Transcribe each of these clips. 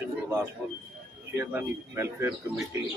Association Gurdaspur chairman welfare committee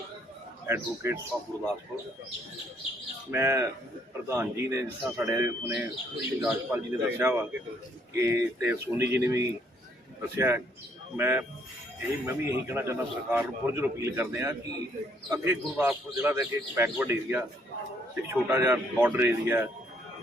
advocates of Gurdaspur ਮੈਂ ਪ੍ਰਧਾਨ ਜੀ ਨੇ ਜਿਸ ਤਰ੍ਹਾਂ ਸਾਡੇ ਹੁਣੇ ਸ਼੍ਰੀ ਰਾਜਪਾਲ ਜੀ ਨੇ ਦੱਸਿਆ ਵਾ ਕਿ ਤੇ ਸੋਨੀ ਜੀ ਨੇ ਵੀ ਦੱਸਿਆ, ਮੈਂ ਇਹ, ਮੈਂ ਵੀ ਇਹੀ ਕਹਿਣਾ ਚਾਹੁੰਦਾ ਸਰਕਾਰ ਨੂੰ ਪੁਰਜੋਰ ਅਪੀਲ ਕਰਦੇ ਆ ਕਿ ਅੱਗੇ ਗੁਰਦਾਸਪੁਰ ਜ਼ਿਲ੍ਹਾ ਦੇ ਅੱਗੇ ਇੱਕ ਬੈਕਵਰਡ ਏਰੀਆ ਇੱਕ ਛੋਟਾ ਜਿਹਾ ਬਾਰਡਰ ਏਰੀਆ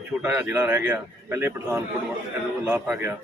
ਛੋਟਾ ਜਿਹਾ ਜ਼ਿਲ੍ਹਾ ਰਹਿ ਗਿਆ। ਪਹਿਲੇ ਪਠਾਨਕੋਟ ਇਹਦੇ ਲਾਤਾ ਗਿਆ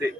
ਤੇ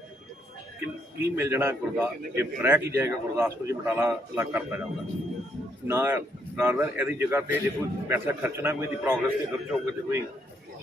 ਕਿ- ਕੀ ਮਿਲ ਜਾਣਾ ਗੁਰਦਾਸ ਜੇ ਰਹਿ ਕੀ ਜਾਏਗਾ ਗੁਰਦਾਸਪੁਰ ਜੀ, ਬਟਾਲਾ ਅਲੱਗ ਕਰਤਾ ਜਾਂਦਾ। ਨਾ ਰਾਦਰ ਇਹਦੀ ਜਗ੍ਹਾ ਤੇ ਜੇ ਕੋਈ ਪੈਸਾ ਖਰਚਣਾ ਕੋਈ ਦੀ ਪ੍ਰੋਗਰਸ ਤੇ ਖਰਚੋਗੇ ਤੇ ਕੋਈ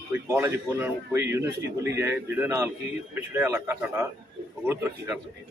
ਕੋਈ ਕਾਲਜ ਖੋਲ੍ਹਣ ਕੋਈ ਯੂਨੀਵਰਸਿਟੀ ਖੋਲੀ ਜਾਏ, ਜਿਹਦੇ ਨਾਲ ਕਿ ਪਿਛੜਿਆ ਇਲਾਕਾ ਸਾਡਾ ਹੋਰ ਤਰੱਕੀ ਕਰ ਸਕੇ।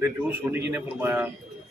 ਤੇ ਜੋ ਸੋਨੀ ਜੀ ਨੇ ਫਰਮਾਇਆ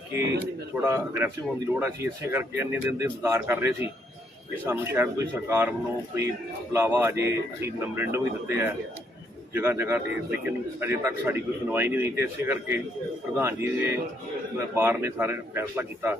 ਕਿ ਥੋੜਾ ਅਗਰੈਸਿਵ ਹੋਣ ਦੀ ਲੋੜ ਆ ਸੀ ਇਸੇ ਕਰਕੇ ਇੰਨੇ ਦਿਨ ਦੇ ਇੰਤਜ਼ਾਰ ਕਰ ਰਹੇ ਸੀ ਕਿ ਸਾਨੂੰ ਸ਼ਾਇਦ ਕੋਈ ਸਰਕਾਰ ਵੱਲੋਂ ਕੋਈ ਬੁਲਾਵਾ ਆ ਜੇ, ਅਸੀਂ ਮੈਮੋਰੈਂਡਮ ਵੀ ਦਿੱਤੇ ਆ ਜਗ੍ਹਾ ਜਗ੍ਹਾ ਤੇ, ਲੇਕਿਨ ਅਜੇ ਤੱਕ ਸਾਡੀ ਕੋਈ ਸੁਣਵਾਈ ਨਹੀਂ ਹੋਈ ਤੇ ਇਸੇ ਕਰਕੇ ਪ੍ਰਧਾਨ ਜੀ ਨੇ ਬਾਰ ਨੇ ਸਾਰੇ ਫੈਸਲਾ ਕੀਤਾ।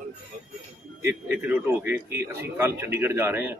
ਇੱਕ, ਇੱਕਜੁੱਟ ਹੋ ਕੇ ਕਿ ਅਸੀਂ ਕੱਲ ਚੰਡੀਗੜ੍ਹ ਜਾ ਰਹੇ ਹਾਂ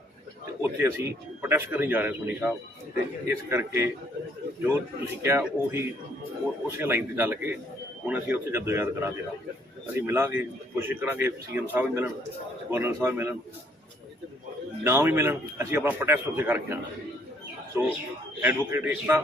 ਤੇ ਉੱਥੇ ਅਸੀਂ ਪ੍ਰੋਟੈਸਟ ਕਰਨ ਜਾ ਰਹੇ ਹਾਂ, ਸੋਨੀ ਸਾਹਿਬ। ਤੇ ਇਸ ਕਰਕੇ ਜੋ ਤੁਸੀਂ ਕਿਹਾ, ਉਹੀ ਉਸੇ ਲਾਈਨ ਤੇ ਚੱਲ ਕੇ ਹੁਣ ਅਸੀਂ ਉੱਥੇ ਜਦੋਜਹਿਦ ਕਰਾਂਗੇ। ਅਸੀਂ ਮਿਲਾਂਗੇ, ਕੋਸ਼ਿਸ਼ ਕਰਾਂਗੇ ਸੀਐਮ ਸਾਹਿਬ ਮਿਲਣ, ਗਵਰਨਰ ਸਾਹਿਬ ਮਿਲਣ ਨਾ ਵੀ ਮਿਲਣ, ਅਸੀਂ ਆਪਣਾ ਪ੍ਰੋਟੈਸਟ ਉੱਥੇ ਕਰਕੇ ਆਣਾ ਸੋ ਐਡਵੋਕੇਟ ਏਕਤਾ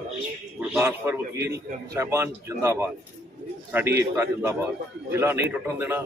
ਗੁਰਦਾਸਪੁਰ ਵਕੀਲ ਸਾਹਿਬਾਨ ਜਿੰਦਾਬਾਦ। ਸਾਡੀ ਏਕਤਾ ਜਿੰਦਾਬਾਦ। ਜ਼ਿਲ੍ਹਾ ਨਹੀਂ ਟੁੱਟਣ ਦੇਣਾ,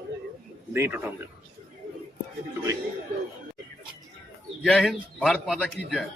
ਨਹੀਂ ਟੁੱਟਣ ਦੇਣਾ। ਸ਼ੁਕਰੀਆ। ਜੈ ਹਿੰਦ, ਭਾਰਤ ਮਾਤਾ ਕੀ ਜੈ।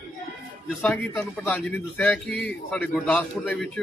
ਜਿਸ ਤਰ੍ਹਾਂ ਕਿ ਤੁਹਾਨੂੰ ਪ੍ਰਧਾਨ ਜੀ ਨੇ ਦੱਸਿਆ ਕਿ ਸਾਡੇ ਗੁਰਦਾਸਪੁਰ ਦੇ ਵਿੱਚ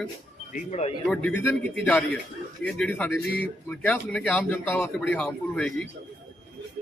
ਜੋ ਡਿਵੀਜ਼ਨ ਕੀਤੀ ਜਾ ਰਹੀ ਹੈ, ਇਹ ਜਿਹੜੀ ਸਾਡੇ ਲਈ ਕਹਿ ਸਕਦੇ ਹਾਂ ਕਿ ਆਮ ਜਨਤਾ ਵਾਸਤੇ ਬੜੀ ਹਾਰਮਫੁਲ ਹੋਏਗੀ।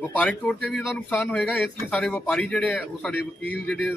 ਵਪਾਰਿਕ ਤੌਰ ਤੇ ਵੀ ਇਹਦਾ ਨੁਕਸਾਨ ਹੋਏਗਾ, ਇਸ ਲਈ ਸਾਰੇ ਵਪਾਰੀ ਜਿਹੜੇ ਆ, ਉਹ ਸਾਡੇ ਵਕੀਲ ਜਿਹੜੇ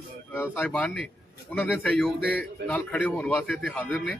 ਸਾਹਿਬਾਨ ਨੇ ਉਹਨਾਂ ਦੇ ਸਹਿਯੋਗ ਦੇ ਨਾਲ ਖੜੇ ਹੋਣ ਵਾਸਤੇ ਤੇ ਹਾਜ਼ਰ ਨੇ।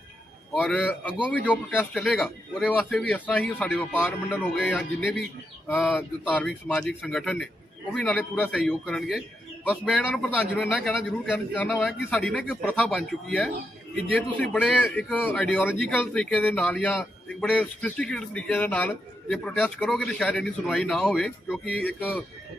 ਔਰ ਅੱਗੋਂ ਵੀ ਜੋ ਪ੍ਰੋਟੈਸਟ ਚੱਲੇਗਾ, ਉਹਦੇ ਵਾਸਤੇ ਵੀ ਇਸ ਤਰ੍ਹਾਂ ਹੀ ਸਾਡੇ ਵਪਾਰ ਮੰਡਲ ਹੋ ਗਏ ਜਾਂ ਜਿੰਨੇ ਵੀ ਜੋ ਧਾਰਮਿਕ, ਸਮਾਜਿਕ ਸੰਗਠਨ ਨੇ, ਉਹ ਵੀ ਨਾਲੇ ਪੂਰਾ ਸਹਿਯੋਗ ਕਰਨਗੇ। ਬਸ ਮੈਂ ਇਹਨਾਂ ਨੂੰ ਪ੍ਰਧਾਨ ਜੀ ਨੂੰ ਇੰਨਾ ਕਹਿਣਾ ਜ਼ਰੂਰ ਕਹਿਣਾ ਚਾਹੁੰਦਾ ਹਾਂ ਕਿ ਸਾਡੀ ਨਾ ਇੱਕ ਪ੍ਰਥਾ ਬਣ ਚੁੱਕੀ ਹੈ ਕਿ ਜੇ ਤੁਸੀਂ ਬੜੇ ਇੱਕ ਆਈਡੀਓਲੋਜੀਕਲ ਤਰੀਕੇ ਦੇ ਨਾਲ ਜਾਂ ਇੱਕ ਬੜੇ ਸਫਿਸਟੀਕੇਟਡ ਤਰੀਕੇ ਦੇ ਨਾਲ ਜੇ ਪ੍ਰੋਟੈਸਟ ਕਰੋਗੇ ਤਾਂ ਸ਼ਾਇਦ ਇੰਨੀ ਸੁਣਵਾਈ ਨਾ ਹੋਵੇ, ਕਿਉਂਕਿ ਇੱਕ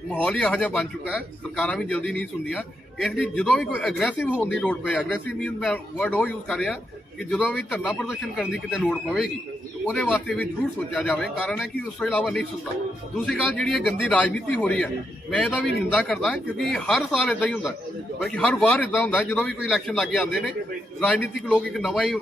ਮਾਹੌਲ ਹੀ ਇਹੋ ਜਿਹਾ ਬਣ ਚੁੱਕਾ ਹੈ। ਸਰਕਾਰਾਂ ਵੀ ਜਲਦੀ ਨਹੀਂ ਸੁਣਦੀਆਂ। ਇਸ ਲਈ ਜਦੋਂ ਵੀ ਕੋਈ ਐਗਰੈਸਿਵ ਹੋਣ ਦੀ ਲੋੜ ਪਏ ਐਗਰੈਸਿਵ ਮੀਨ ਮੈਂ ਵਰਡ ਉਹ ਯੂਜ਼ ਕਰ ਰਿਹਾ ਕਿ ਜਦੋਂ ਵੀ ਧਰਨਾ ਪ੍ਰਦਰਸ਼ਨ ਕਰਨ ਦੀ ਕਿਤੇ ਲੋੜ ਪਵੇਗੀ, ਉਹਦੇ ਵਾਸਤੇ ਵੀ ਜ਼ਰੂਰ ਸੋਚਿਆ ਜਾਵੇ। ਕਾਰਨ ਹੈ ਕਿ ਉਸ ਤੋਂ ਇਲਾਵਾ ਨਹੀਂ ਸੁਣਦਾ। ਦੂਸਰੀ ਗੱਲ ਜਿਹੜੀ ਇਹ ਗੰਦੀ ਰਾਜਨੀਤੀ ਹੋ ਰਹੀ ਹੈ, ਮੈਂ ਇਹਦਾ ਵੀ ਨਿੰਦਾ ਕਰਦਾ ਕਿਉਂਕਿ ਹਰ ਸਾਲ ਇਦਾਂ ਹੀ ਹੁੰਦਾ ਹੈ। ਬਲਕਿ ਹਰ ਵਾਰ ਇਦਾਂ ਹੁੰਦਾ ਜਦੋਂ ਵੀ ਕੋਈ ਇਲੈਕਸ਼ਨ ਲੱਗੇ ਆਉਂਦੇ ਨੇ, ਰਾਜਨੀਤਿਕ ਲੋਕ ਇੱਕ ਨਵਾਂ ਹੀ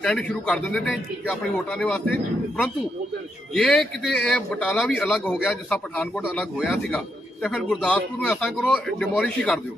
ਟ੍ਰੈਂਡ ਸ਼ੁਰੂ ਕਰ ਦਿੰਦੇ ਨੇ ਕਿ ਆਪਣੀ ਵੋਟਾਂ ਦੇ ਵਾਸਤੇ। ਪਰੰਤੂ ਜੇ ਕਿਤੇ ਇਹ ਬਟਾਲਾ ਵੀ ਅਲੱਗ ਹੋ ਗਿਆ, ਜਿਸ ਤਰ੍ਹਾਂ ਪਠਾਨਕੋਟ ਅਲੱਗ ਹੋਇਆ ਸੀਗਾ, ਤੇ ਫਿਰ ਗੁਰਦਾਸਪੁਰ ਨੂੰ ਐਸਾ ਕਰੋ ਡਿਮੋਲਿਸ਼ ਹੀ ਕਰ ਦਿਓ।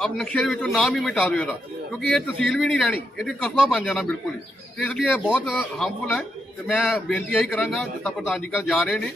ਆਪ ਨਕਸ਼ੇ ਦੇ ਵਿੱਚੋਂ ਨਾਮ ਹੀ ਮਿਟਾ ਦਿਓ ਇਹਦਾ, ਕਿਉਂਕਿ ਇਹ ਤਹਿਸੀਲ ਵੀ ਨਹੀਂ ਰਹਿਣੀ, ਇਹਦੇ ਕਸਬਾ ਬਣ ਜਾਣਾ ਬਿਲਕੁਲ ਹੀ। ਤੇ ਇਸ ਲਈ ਇਹ ਬਹੁਤ ਹਾਰਮਫੁਲ ਹੈ ਤੇ ਮੈਂ ਬੇਨਤੀ ਇਹੀ ਕਰਾਂਗਾ, ਜਿੱਦਾਂ ਪ੍ਰਧਾਨ ਜੀ ਕੱਲ ਜਾ ਰਹੇ ਨੇ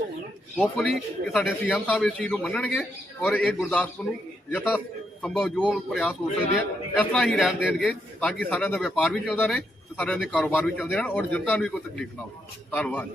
ਹੋਪਫੁਲੀ ਕਿ ਸਾਡੇ ਸੀਐਮ ਸਾਹਿਬ ਇਸ ਚੀਜ਼ ਨੂੰ ਮੰਨਣਗੇ ਔਰ ਇਹ ਗੁਰਦਾਸਪੁਰ ਨੂੰ ਯਥਾ ਸੰਭਵ ਜੋ ਪ੍ਰਯਾਸ ਹੋ ਸਕਦੇ ਆ, ਇਸ ਤਰ੍ਹਾਂ ਹੀ ਰਹਿਣ ਦੇਣਗੇ, ਤਾਂ ਕਿ ਸਾਰਿਆਂ ਦਾ ਵਪਾਰ ਵੀ ਚੱਲਦਾ ਰਹੇ ਤੇ ਸਾਰਿਆਂ ਦੇ ਕਾਰੋਬਾਰ ਵੀ ਚੱਲਦੇ ਰਹਿਣ ਔਰ ਜਨਤਾ ਨੂੰ ਵੀ ਕੋਈ ਤਕਲੀਫ ਨਾ ਹੋਵੇ। ਧੰਨਵਾਦ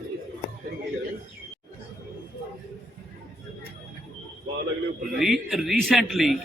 ਰੀ ਰੀਸੈਂਟਲੀ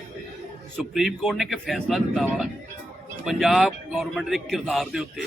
ਸੁਪਰੀਮ ਕੋਰਟ ਨੇ ਕਿ ਫੈਸਲਾ ਦਿੱਤਾ ਵਾ ਪੰਜਾਬ ਗਵਰਨਮੈਂਟ ਦੇ ਕਿਰਦਾਰ ਦੇ ਉੱਤੇ,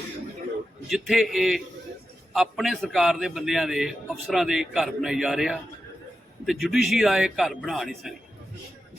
ਜਿੱਥੇ ਇਹ ਆਪਣੇ ਸਰਕਾਰ ਦੇ ਬੰਦਿਆਂ ਦੇ ਅਫਸਰਾਂ ਦੇ ਘਰ ਬਣਾਈ ਜਾ ਰਿਹਾ ਤੇ ਜੁਡੀਸ਼ੀ ਦਾ ਇਹ ਘਰ ਬਣਾ ਨਹੀਂ ਸਕੀ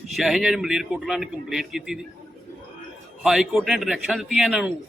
ਸ਼ਹਿਜਾਜ ਮਲੇਰਕੋਟਲਾ ਨੇ ਕੰਪਲੇਂਟ ਕੀਤੀ ਦੀ। ਹਾਈ ਕੋਰਟ ਨੇ ਡਾਇਰੈਕਸ਼ਨ ਦਿੱਤੀਆਂ ਇਹਨਾਂ ਨੂੰ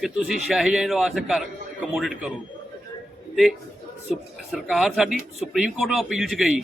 ਕਿ ਤੁਸੀਂ ਸ਼ਹਿਜਾਜ ਦੇ ਵਾਸਤੇ ਘਰ ਕਮੋਡੇਟ ਕਰੋ। ਤੇ ਸੁਪ- ਸਰਕਾਰ ਸਾਡੀ ਸੁਪਰੀਮ ਕੋਰਟ ਨੂੰ ਅਪੀਲ ਚ ਗਈ।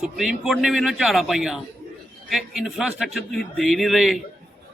ਸੁਪਰੀਮ ਕੋਰਟ ਨੇ ਵੀ ਇਹਨਾਂ ਨੂੰ ਝਾੜਾਂ ਪਾਈਆਂ। ਕਿ ਇਨਫਰਾਸਟ੍ਰਕਚਰ ਤੁਸੀਂ ਦੇ ਨਹੀਂ ਰਹੇ,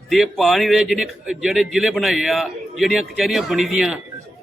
ਦੇ ਪਾ ਨਹੀਂ ਰਹੇ, ਜਿਹੜੇ ਜਿਹੜੇ ਜ਼ਿਲ੍ਹੇ ਬਣਾਏ ਆ, ਜਿਹੜੀਆਂ ਕਚਹਿਰੀਆਂ ਬਣੀ ਦੀਆਂ,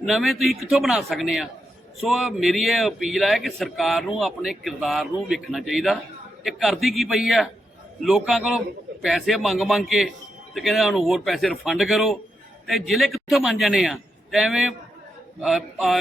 ਨਵੇਂ ਤੁਸੀਂ ਕਿੱਥੋਂ ਬਣਾ ਸਕਦੇ ਆ? ਸੋ ਮੇਰੀ ਇਹ ਅਪੀਲ ਹੈ ਕਿ ਸਰਕਾਰ ਨੂੰ ਆਪਣੇ ਕਿਰਦਾਰ ਨੂੰ ਵੇਖਣਾ ਚਾਹੀਦਾ। ਇਹ ਕਰਦੀ ਕੀ ਪਈ ਆ? ਲੋਕਾਂ ਕੋਲੋਂ ਪੈਸੇ ਮੰਗ ਮੰਗ ਕੇ ਤੇ ਕਹਿੰਦੇ ਸਾਨੂੰ ਹੋਰ ਪੈਸੇ ਰਿਫੰਡ ਕਰੋ। ਤੇ ਜ਼ਿਲ੍ਹੇ ਕਿੱਥੋਂ ਬਣ ਜਾਣੇ ਆ? ਤੇ ਐਵੇਂ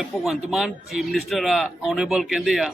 ਭਗਵੰਤ ਮਾਨ ਚੀਫ ਮਿਨਿਸਟਰ ਆ ਆਨਰੇਬਲ ਕਹਿੰਦੇ ਆ,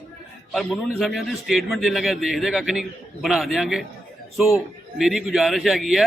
ਪਰ ਮੈਨੂੰ ਨਹੀਂ ਸਮਝ ਆਉਂਦੀ ਸਟੇਟਮੈਂਟ ਦੇਣ ਲੱਗੇ ਦੇਖਦੇ ਕੱਖ ਨਹੀਂ, ਬਣਾ ਦੇਾਂਗੇ ਸੋ ਮੇਰੀ ਗੁਜ਼ਾਰਿਸ਼ ਹੈਗੀ ਹੈ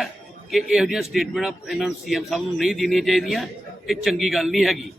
ਕਿ ਇਹੋ ਜਿਹੀਆਂ ਸਟੇਟਮੈਂਟਾਂ ਇਹਨਾਂ ਨੂੰ ਸੀਐਮ ਸਾਹਿਬ ਨੂੰ ਨਹੀਂ ਦੇਣੀਆਂ ਚਾਹੀਦੀਆਂ। ਇਹ ਚੰਗੀ ਗੱਲ ਨਹੀਂ ਹੈਗੀ।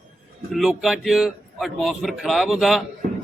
ਲੋਕਾਂ 'ਚ ਐਟਮੋਸਫੇਅਰ ਖਰਾਬ ਹੁੰਦਾ।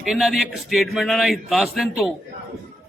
ਇਹਨਾਂ ਦੀ ਇੱਕ ਸਟੇਟਮੈਂਟ ਨਾਲ ਅਸੀਂ 10 ਦਿਨ ਤੋਂ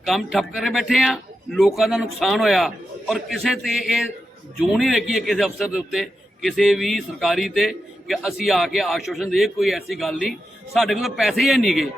ਕੰਮ ਠੱਪ ਕਰਕੇ ਬੈਠੇ ਆ ਲੋਕਾਂ ਦਾ ਨੁਕਸਾਨ ਹੋਇਆ। ਔਰ ਕਿਸੇ ਤੇ ਇਹ ਜੋ ਨਹੀਂ ਲੱਗੀ ਹੈ ਕਿਸੇ ਅਫਸਰ ਦੇ ਉੱਤੇ, ਕਿਸੇ ਵੀ ਸਰਕਾਰੀ ਤੇ, ਕਿ ਅਸੀਂ ਆ ਕੇ ਆਸ਼ਵਾਸਨ ਦੇ ਕੋਈ ਐਸੀ ਗੱਲ ਨਹੀਂ। ਸਾਡੇ ਕੋਲ ਪੈਸੇ ਹੀ ਨਹੀਂ ਗਏ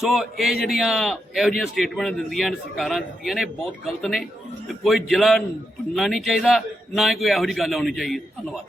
ਸੋ ਇਹ ਜਿਹੜੀਆਂ ਇਹੋ ਜਿਹੀਆਂ ਸਟੇਟਮੈਂਟ ਦਿੰਦੀਆਂ ਨੇ, ਸਰਕਾਰਾਂ ਦਿੱਤੀਆਂ ਨੇ, ਬਹੁਤ ਗਲਤ ਨੇ ਤੇ ਕੋਈ ਜ਼ਿਲ੍ਹਾ ਬਣਨਾ ਨਹੀਂ ਚਾਹੀਦਾ, ਨਾ ਹੀ ਕੋਈ ਇਹੋ ਜਿਹੀ ਗੱਲ ਆਉਣੀ ਚਾਹੀਦੀ। ਧੰਨਵਾਦ।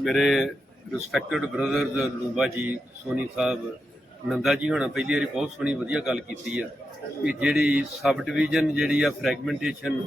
ਮੇਰੇ ਰਿਸਪੈਕਟਡ ਬ੍ਰਦਰਸ ਲੂੰਬਾ ਜੀ, ਸੋਨੀ ਸਾਹਿਬ, ਨੰਦਾ ਜੀ ਹੋਣਾ ਪਹਿਲੀ ਵਾਰੀ ਬਹੁਤ ਸੋਹਣੀ, ਵਧੀਆ ਗੱਲ ਕੀਤੀ ਆ ਕਿ ਜਿਹੜੀ ਸਬ ਡਿਵੀਜ਼ਨ ਜਿਹੜੀ ਆ ਫਰੈਗਮੈਂਟੇਸ਼ਨ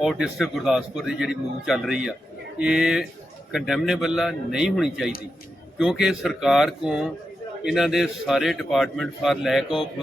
ਔਰ ਡਿਸਟ੍ਰਿਕਟ ਗੁਰਦਾਸਪੁਰ ਦੀ ਜਿਹੜੀ ਮੂਵ ਚੱਲ ਰਹੀ ਆ, ਇਹ ਕੰਡੈਮਨੇਬਲ ਆ, ਨਹੀਂ ਹੋਣੀ ਚਾਹੀਦੀ। ਕਿਉਂਕਿ ਸਰਕਾਰ ਕੋ ਇਹਨਾਂ ਦੇ ਸਾਰੇ department for lack of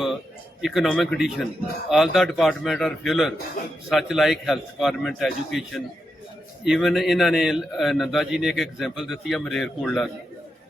economic condition all the department are failure such like health department education even ਇਹਨਾਂ ਨੇ ਨੰਦਾ ਜੀ ਨੇ ਇੱਕ ਐਗਜ਼ਾਮਪਲ ਦਿੱਤੀ ਆ ਮਰੇਰਕੋਟਲਾ ਦੀ,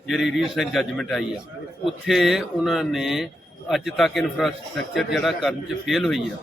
ਜਿਹੜੀ ਰੀਸੈਂਟ ਜੱਜਮੈਂਟ ਆਈ ਆ। ਉੱਥੇ ਉਹਨਾਂ ਨੇ ਅੱਜ ਤੱਕ ਇਨਫਰਾਸਟ੍ਰਕਚਰ ਜਿਹੜਾ ਕਰਨ 'ਚ ਫੇਲ ਹੋਈ ਆ।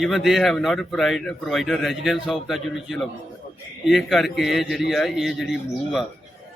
Even they have not provided residence of the judicial officer ਇਹ ਕਰਕੇ ਜਿਹੜੀ ਆ, ਇਹ ਜਿਹੜੀ ਮੂਵ ਆ,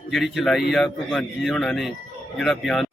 ਜਿਹੜੀ ਚਲਾਈ ਆ ਭਗਵੰਤ ਜੀ ਹੋਣਾ ਨੇ ਜਿਹੜਾ ਬਿਆਨ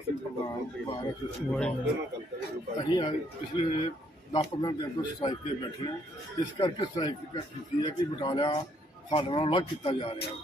ਅਸੀਂ ਅੱਜ ਪਿਛਲੇ 10-15 ਦਿਨ ਤੋਂ ਸਟ੍ਰਾਈਕ ਤੇ ਬੈਠੇ ਹਾਂ। ਇਸ ਕਰਕੇ ਸਟ੍ਰਾਈਕ ਕੀਤੀ ਹੈ ਕਿ ਬਟਾਲਿਆ ਸਾਡੇ ਨਾਲ ਅਲੱਗ ਕੀਤਾ ਜਾ ਰਿਹਾ।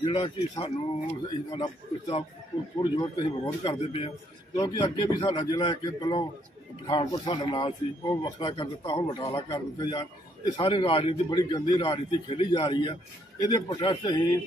ਜਿਹੜਾ ਕਿ ਸਾਨੂੰ ਅਸੀਂ ਸਾਡਾ ਇਸਦਾ ਪੁਰਜੋਰ ਤੇ ਅਸੀਂ ਵਿਰੋਧ ਕਰਦੇ ਪਏ ਹਾਂ। ਕਿਉਂਕਿ ਅੱਗੇ ਵੀ ਸਾਡਾ ਜ਼ਿਲ੍ਹਾ ਹੈ ਕਿ ਪਹਿਲਾਂ ਪਠਾਨਕੋਟ ਸਾਡੇ ਨਾਲ ਸੀ। ਉਹ ਵੱਖਰਾ ਕਰ ਦਿੱਤਾ ਹੁਣ ਬਟਾਲਾ ਕਰ ਦਿੱਤਾ ਯਾਰ ਇਹ ਸਾਰੇ ਰਾਜਨੀਤੀ, ਬੜੀ ਗੰਦੀ ਰਾਜਨੀਤੀ ਖੇਡੀ ਜਾ ਰਹੀ ਹੈ। ਇਹਦੇ ਪ੍ਰੋਟੈਸਟ ਅਸੀਂ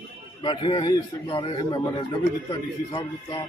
ਬੈਠੇ ਹਾਂ, ਅਸੀਂ ਇਸ ਬਾਰੇ ਅਸੀਂ ਮੈਮੋਰੈਂਡਮ ਵੀ ਦਿੱਤਾ ਡੀਸੀ ਸਾਹਿਬ ਦਿੱਤਾ।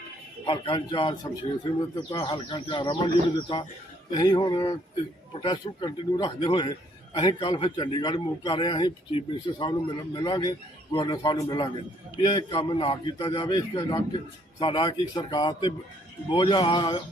ਹਲਕਾ ਇੰਚਾਰਜ ਸ਼ਮਸ਼ੇਰ ਸਿੰਘ ਨੂੰ ਦਿੱਤਾ ਹਲਕਾ ਇੰਚਾਰਜ ਰਮਨ ਜੀ ਨੂੰ ਦਿੱਤਾ। ਤੇ ਅਸੀਂ ਹੁਣ ਪ੍ਰੋਟੈਸਟ ਨੂੰ ਕੰਟੀਨਿਊ ਰੱਖਦੇ ਹੋਏ ਅਸੀਂ ਕੱਲ ਫਿਰ ਚੰਡੀਗੜ੍ਹ ਮੂਵ ਕਰ ਰਹੇ ਹਾਂ। ਅਸੀਂ ਚੀਫ ਮਿਨਿਸਟਰ ਸਾਹਿਬ ਨੂੰ ਮਿਲ- ਮਿਲਾਂਗੇ ਗਵਰਨਰ ਸਾਹਿਬ ਨੂੰ ਮਿਲਾਂਗੇ। ਵੀ ਇਹ ਕੰਮ ਨਾ ਕੀਤਾ ਜਾਵੇ, ਇਸ ਕਰਕੇ ਸਾਡਾ ਕੀ ਸਰਕਾਰ ਤੇ ਬੋਝ ਆ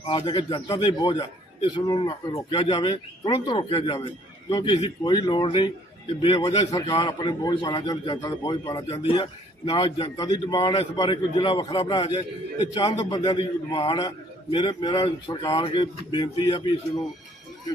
ਆ ਜਾ ਕੇ ਜਨਤਾ ਤੇ ਬੋਝ ਆ। ਇਸ ਨੂੰ ਰੋਕਿਆ ਜਾਵੇ, ਤੁਰੰਤ ਰੋਕਿਆ ਜਾਵੇ। ਕਿਉਂਕਿ ਇਸ ਦੀ ਕੋਈ ਲੋੜ ਨਹੀਂ। ਕਿ ਬੇਵਜ੍ਹਾ ਸਰਕਾਰ ਆਪਣੇ ਬੋਝ ਪਾਣਾ ਚਾਹੁੰਦੀ, ਜਨਤਾ ਤੇ ਬੋਝ ਪਾਣਾ ਚਾਹੁੰਦੀ ਹੈ ਨਾ ਜਨਤਾ ਦੀ ਡਿਮਾਂਡ ਹੈ ਇਸ ਬਾਰੇ ਕੋਈ ਜ਼ਿਲ੍ਹਾ ਵੱਖਰਾ ਬਣਾਇਆ ਜਾਏ ਇਹ ਚੰਦ ਬੰਦਿਆਂ ਦੀ ਡਿਮਾਂਡ ਹੈ ਮੇਰੇ, ਮੇਰਾ ਸਰਕਾਰ ਅੱਗੇ ਬੇਨਤੀ ਹੈ ਵੀ ਇਸ ਨੂੰ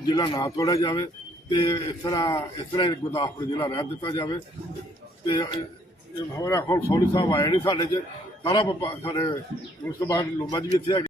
ਜ਼ਿਲ੍ਹਾ ਨਾ ਤੋੜਿਆ ਜਾਵੇ ਤੇ ਇਸ ਤਰ੍ਹਾਂ ਇਸ ਤਰ੍ਹਾਂ ਗੁਰਦਾਸਪੁਰ ਜ਼ਿਲ੍ਹਾ ਰਹਿ ਦਿੱਤਾ ਜਾਵੇ। ਤੇ, ਇਹ ਹੋਰ ਹੁਣ ਸਾਹਿਬ ਆਏ ਨਹੀਂ ਸਾਡੇ ਚ। ਸਾਰਾ ਵਪਾ- ਸਾਡੇ ਉਸ ਤੋਂ ਬਾਅਦ ਲੋਬਾ ਜੀ ਵੀ ਇੱਥੇ ਹੈਗੇ